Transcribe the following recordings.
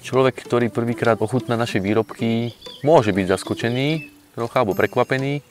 Človek, ktorý prvýkrát ochutná naše výrobky, môže byť zaskočený, trocha alebo prekvapený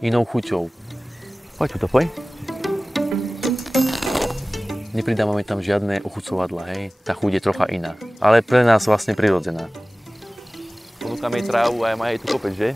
inou chuťou. Poď to, poď. Nepridávame tam žiadne ochucovadla, hej. Tá chuť je trocha iná, ale pre nás vlastne prirodzená. Ponúkame jej trávu a má jej tu kopec, že?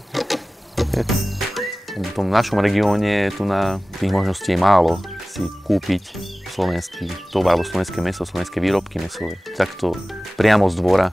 v tom našom regióne tu na tých možností je málo si kúpiť slovenský tovar alebo slovenské meso, slovenské výrobky mesové. Takto priamo z dvora.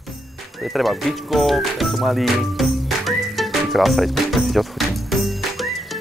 To je treba bičko, tento malý, krása je si odchutím.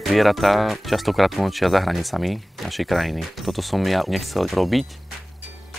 Zvieratá častokrát končia za hranicami našej krajiny. Toto som ja nechcel robiť.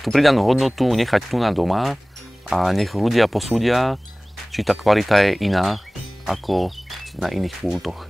Tú pridanú hodnotu nechať tu na doma a nech ľudia posúdia, či tá kvalita je iná ako na iných pultoch.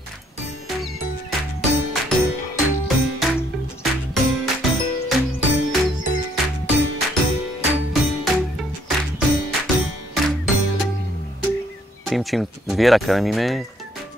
Tým, čím zviera krmíme,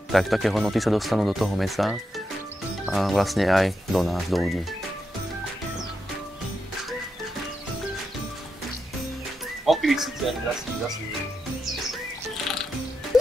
tak také hodnoty sa dostanú do toho mesa a vlastne aj do nás, do ľudí. Mokrý síce ani raz zase.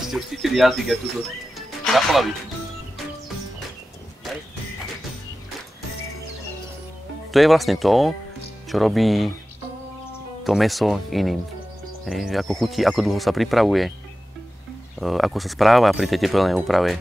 Ste už cítili jazyk, ako to zaplaví. To je vlastne to, čo robí to meso iným. Hej, ako chutí, ako dlho sa pripravuje, ako sa správa pri tej tepelnej úprave.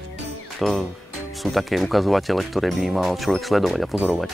To sú také ukazovatele, ktoré by mal človek sledovať a pozorovať.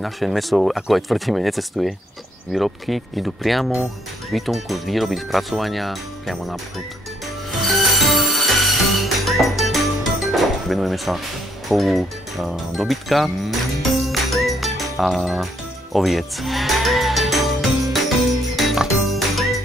Naše meso, ako aj tvrdíme, necestuje. Výrobky idú priamo z výtonku, z výroby, z priamo na pult. Venujeme sa chovu dobytka a oviec.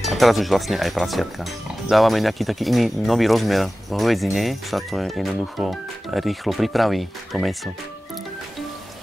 A teraz už vlastne aj prasiatka. Dávame nejaký taký iný nový rozmer hovedzine, sa to jednoducho rýchlo pripraví, to meso.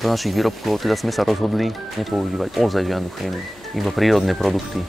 Do našich výrobkov teda sme sa rozhodli nepoužívať ozaj žiadnu chémiu, iba prírodné produkty.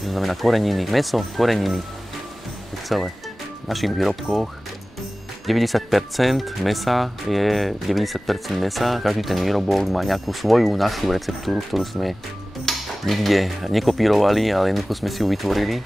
To znamená koreniny, meso, koreniny, celé. V našich výrobkoch 90% mesa je 90% mesa. Každý ten výrobok má nejakú svoju našu receptúru, ktorú sme nikde nekopírovali, ale jednoducho sme si ju vytvorili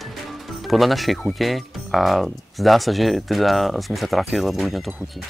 podľa našej chute a zdá sa, že teda sme sa trafili, lebo ľuďom to chutí.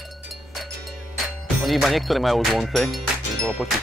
Oni iba niektoré majú zvonce, by bolo počuť.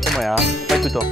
To má ja, poď to.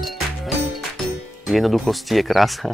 V jednoduchosti je krása.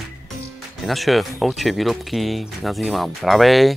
Naše ovčie výrobky nazývam pravé,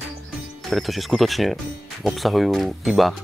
pretože skutočne obsahujú iba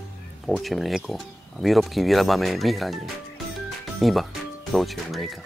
ovčie mlieko. A výrobky vyrábame výhradne iba z ovčieho mlieka.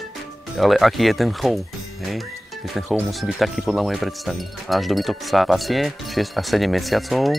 Ale aký je ten chov? Hej? Ten chov musí byť taký podľa mojej predstavy. Náš dobytok sa pasie 6 až 7 mesiacov.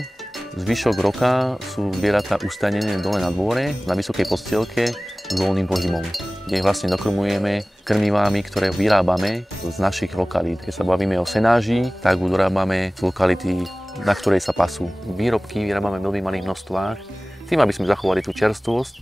Zvyšok roka sú zvieratá ustanené dole na dvore, na vysokej postielke s voľným pohybom kde vlastne dokrmujeme krmivami, ktoré vyrábame z našich lokalít. Keď sa bavíme o senáži, tak dorábame z lokality, na ktorej sa pasú. Výrobky vyrábame v veľmi malých množstvách, tým, aby sme zachovali tú čerstvosť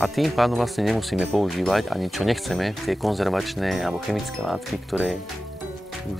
a tým pádom vlastne nemusíme používať ani čo nechceme, tie konzervačné alebo chemické látky, ktoré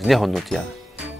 znehodnotia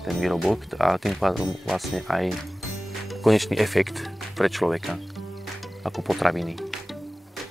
ten výrobok a tým pádom vlastne aj konečný efekt pre človeka ako potraviny.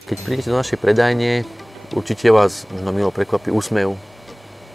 Keď prídete do našej predajne, Určite vás možno milo prekvapí úsmev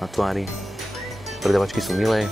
na tvári. Predavačky sú milé,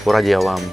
poradia vám.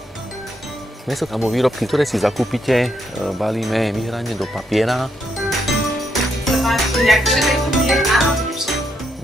Meso alebo výrobky, ktoré si zakúpite, e, balíme vyhrane do papiera.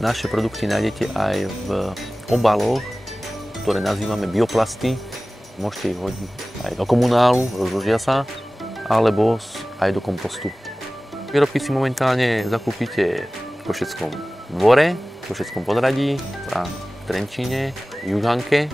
Naše produkty nájdete aj v obaloch, ktoré nazývame bioplasty. Môžete ich hodiť aj do komunálu, rozložia sa, alebo aj do kompostu. Výrobky si momentálne zakúpite Košeckom dvore, Košeckom podradí a v Trenčíne, Južanke,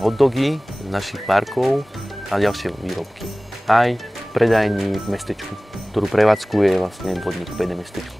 hotdogy z našich parkov a ďalšie výrobky. Aj predajní v mestečku, ktorú prevádzkuje vlastne podnik PD mestečko.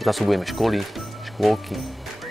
Zasobujeme školy, škôlky.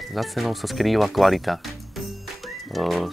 Za cenou sa skrýva kvalita. E,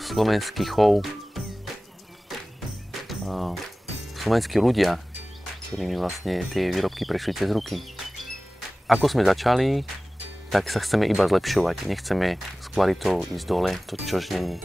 slovenský chov, e, slovenskí ľudia, ktorými vlastne tie výrobky prešli cez ruky. Ako sme začali, tak sa chceme iba zlepšovať. Nechceme s kvalitou ísť dole, to čož není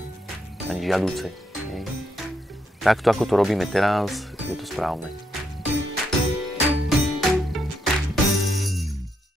ani žiaduce. Hej. Takto, ako to robíme teraz, je to správne.